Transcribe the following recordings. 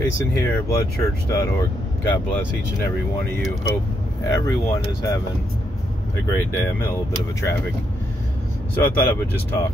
Jason here, bloodchurch.org. God bless each and every one of you. Hope everyone is having a great day. I'm in a little bit of a traffic, so I thought I would just talk.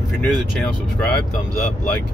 If you're new to the channel, subscribe, thumbs up, like,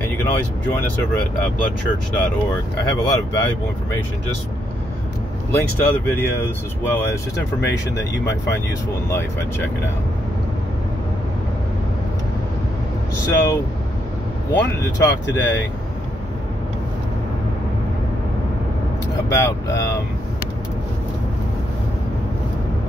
and you can always join us over at uh, bloodchurch.org. I have a lot of valuable information, just links to other videos, as well as just information that you might find useful in life. I'd check it out. So, wanted to talk today about um,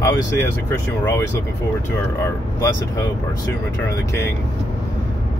obviously as a christian we're always looking forward to our, our blessed hope our soon return of the king.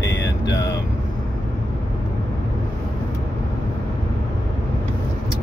And um,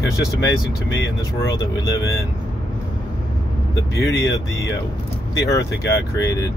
it's just amazing to me in this world that we live in the beauty of the uh, the earth that god created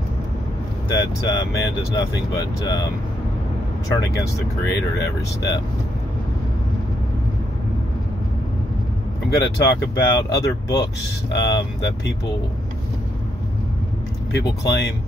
that uh, man does nothing but um, turn against the Creator at every step. I'm going to talk about other books um, that people people claim,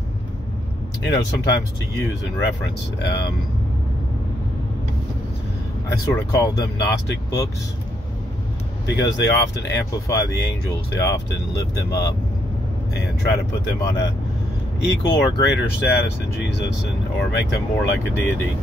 you know, sometimes to use in reference. Um, I sort of call them Gnostic books because they often amplify the angels. They often lift them up and try to put them on a equal or greater status than Jesus and or make them more like a deity.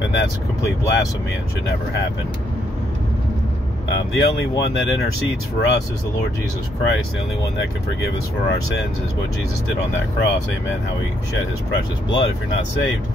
And that's complete blasphemy and should never happen. Um, the only one that intercedes for us is the Lord Jesus Christ. The only one that can forgive us for our sins is what Jesus did on that cross. Amen. How he shed his precious blood. If you're not saved,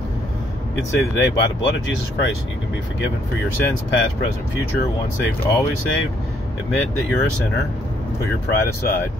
you'd say today, by the blood of Jesus Christ, you can be forgiven for your sins, past, present, future. Once saved, always saved. Admit that you're a sinner. Put your pride aside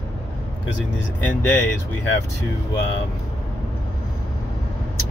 because in these end days we have to um,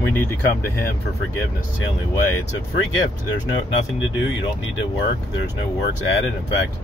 we need to come to him for forgiveness. It's the only way. It's a free gift. There's no nothing to do. You don't need to work. There's no works added. In fact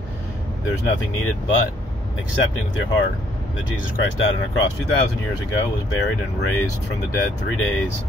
there's nothing needed but accepting with your heart that jesus christ died on a cross. 2000 years ago was buried and raised from the dead three days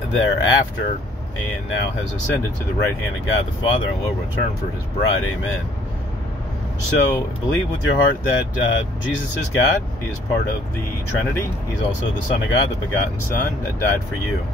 thereafter and now has ascended to the right hand of god the father and will return for his bride. Amen so believe with your heart that uh, Jesus is God. He is part of the Trinity. He's also the Son of God, the begotten Son that died for you.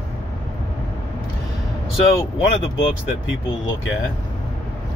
So one of the books that people look at,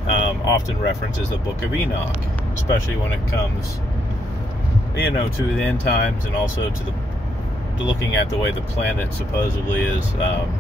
um, often reference, is the Book of Enoch, especially when it comes, you know, to the end times and also to the to looking at the way the planet supposedly is um,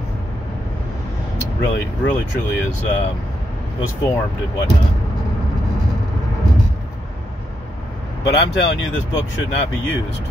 really, really, truly is um, was formed and whatnot. But I'm telling you, this book should not be used.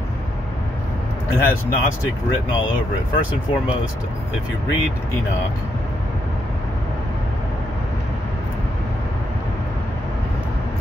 It has Gnostic written all over it. First and foremost, if you read Enoch,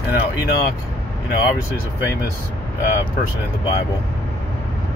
you know, Enoch, you know, obviously is a famous uh, person in the Bible,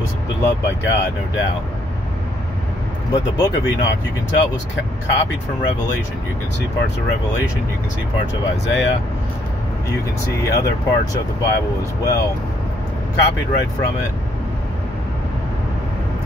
was beloved by God, no doubt. But the book of Enoch, you can tell it was co- copied from Revelation. You can see parts of Revelation, you can see parts of Isaiah, you can see other parts of the Bible as well, copied right from it.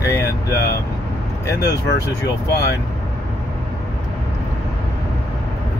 And um, in those verses, you'll find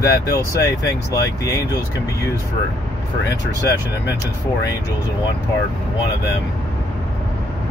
that they'll say things like the angels can be used for for intercession. It mentions four angels in one part, and one of them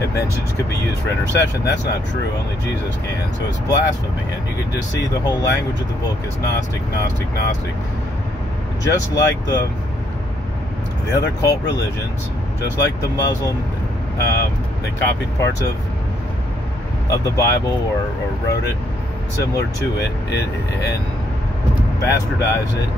it mentions could be used for intercession. That's not true. Only Jesus can. So it's blasphemy, and you can just see the whole language of the book is Gnostic, Gnostic, Gnostic. Just like the the other cult religions, just like the Muslim, um, they copied parts of of the Bible or, or wrote it similar to it, it, and bastardized it,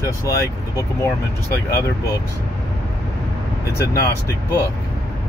just like the Book of Mormon, just like other books. It's a Gnostic book,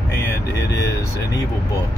and it is an evil book.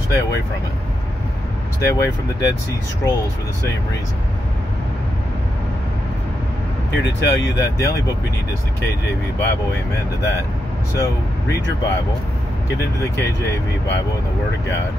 Stay away from it. Stay away from the Dead Sea Scrolls for the same reason here to tell you that the only book we need is the KJV Bible. Amen to that. So read your Bible, get into the KJV Bible and the Word of God,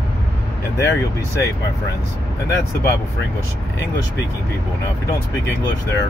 and there you'll be safe, my friends. And that's the Bible for English English speaking people. Now, if you don't speak English, there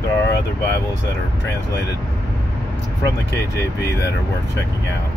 there are other Bibles that are translated from the KJV that are worth checking out.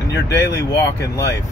In your daily walk in life,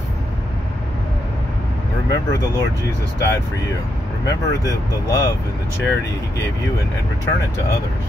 remember the Lord Jesus died for you remember the, the love and the charity he gave you and, and return it to others.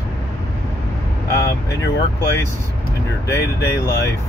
Um, in your workplace, in your day to day life,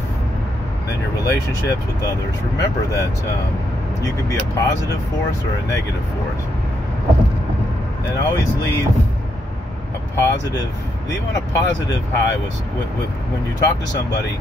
in your relationships with others, remember that um, you can be a positive force or a negative force. And always leave a positive, leave on a positive high with, with, with when you talk to somebody.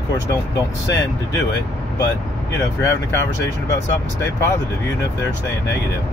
Of course, don't don't sin to do it, but you know if you're having a conversation about something, stay positive, even if they're staying negative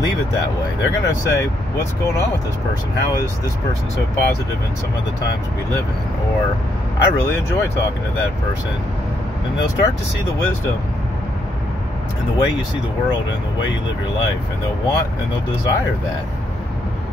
leave it that way. They're going to say, What's going on with this person? How is this person so positive in some of the times we live in? Or, I really enjoy talking to that person. And they'll start to see the wisdom and the way you see the world and the way you live your life. And they'll want and they'll desire that.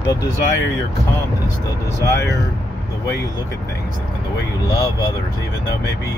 They'll desire your calmness. They'll desire the way you look at things and the way you love others, even though maybe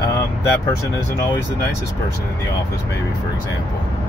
um, that person isn't always the nicest person in the office, maybe, for example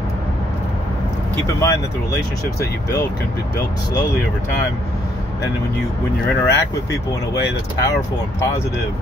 keep in mind that the relationships that you build can be built slowly over time. And when you when you interact with people in a way that's powerful and positive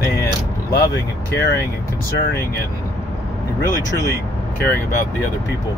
and loving and caring and concerning and really truly caring about the other people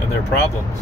and their problems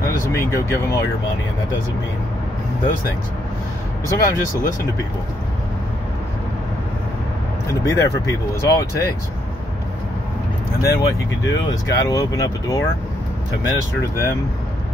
that doesn't mean go give them all your money and that doesn't mean those things. But sometimes just to listen to people and to be there for people is all it takes and then what you can do is God will open up a door to minister to them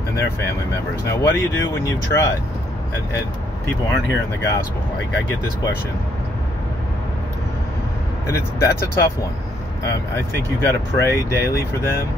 and their family members. Now, what do you do when you've tried and, and people aren't hearing the gospel? I, I, get this question, and it's that's a tough one. Um, I think you've got to pray daily for them.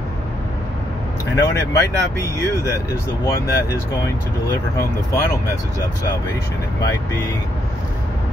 I know, and it might not be you that is the one that is going to deliver home the final message of salvation. It might be,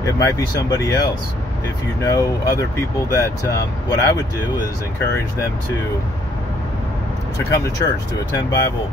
it might be somebody else if you know other people that um, what I would do is encourage them to to come to church, to attend Bible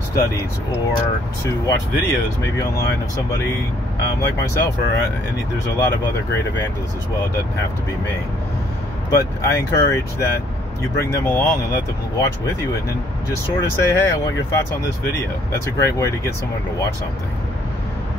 studies, or to watch videos maybe online of somebody um, like myself, or uh, any, there's a lot of other great evangelists as well. It doesn't have to be me, but I encourage that you bring them along and let them watch with you, and then just sort of say, "Hey, I want your thoughts on this video." That's a great way to get someone to watch something.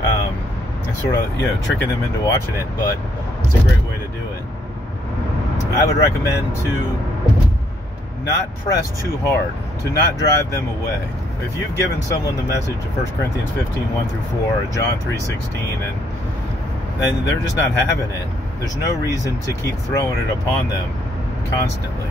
Um, and sort of you know tricking them into watching it, but it's a great way to do it. I would recommend to not press too hard, to not drive them away. If you've given someone the message of 1 Corinthians 15, 1 through 4, or John 3, 16, and, and they're just not having it, there's no reason to keep throwing it upon them constantly.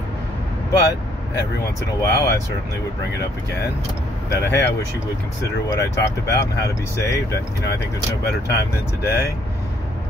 But every once in a while, I certainly would bring it up again. That, hey, I wish you would consider what I talked about and how to be saved. you know, I think there's no better time than today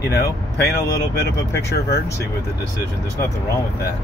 you know, paint a little bit of a picture of urgency with the decision. There's nothing wrong with that.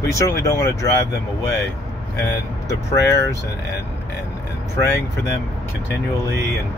But you certainly don't want to drive them away. And the prayers and, and, and, and praying for them continually and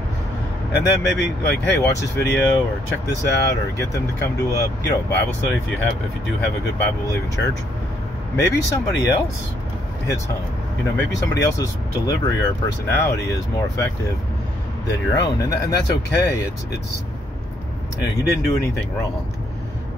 and then maybe like, hey, watch this video or check this out or get them to come to a you know Bible study if you have if you do have a good Bible believing church. Maybe somebody else hits home. You know, maybe somebody else's delivery or personality is more effective than your own, and th- and that's okay. It's it's you, know, you didn't do anything wrong.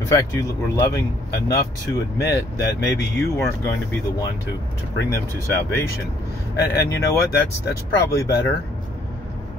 In fact, you were loving enough to admit that maybe you weren't going to be the one to, to bring them to salvation. And, and you know what? That's that's probably better.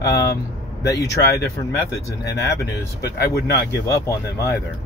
Um, that you try different methods and, and, avenues, but I would not give up on them either.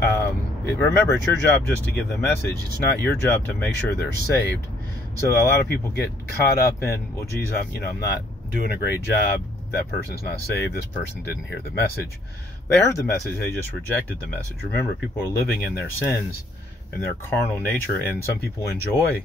Um, it, remember, it's your job just to give the message. It's not your job to make sure they're saved. So a lot of people get caught up in, well, geez, I'm you know I'm not doing a great job. That person's not saved. This person didn't hear the message. They heard the message, they just rejected the message. Remember, people are living in their sins and their carnal nature, and some people enjoy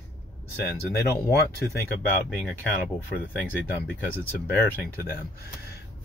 sins and they don't want to think about being accountable for the things they've done because it's embarrassing to them.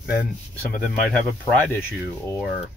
And some of them might have a pride issue or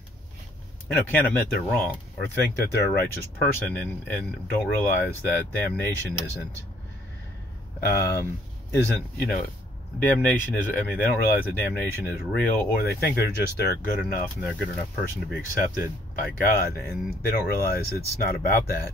you know can't admit they're wrong or think that they're a righteous person and and don't realize that damnation isn't um isn't you know damnation is i mean they don't realize that damnation is real or they think they're just they're good enough and they're a good enough person to be accepted by god and they don't realize it's not about that.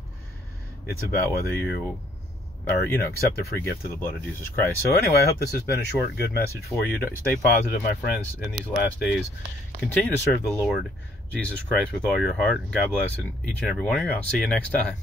It's about whether you are you know accept the free gift of the blood of jesus christ. So anyway i hope this has been a short good message for you. Stay positive my friends in these last days. Continue to serve the lord jesus christ with all your heart and god bless in each and every one of you i'll see you next time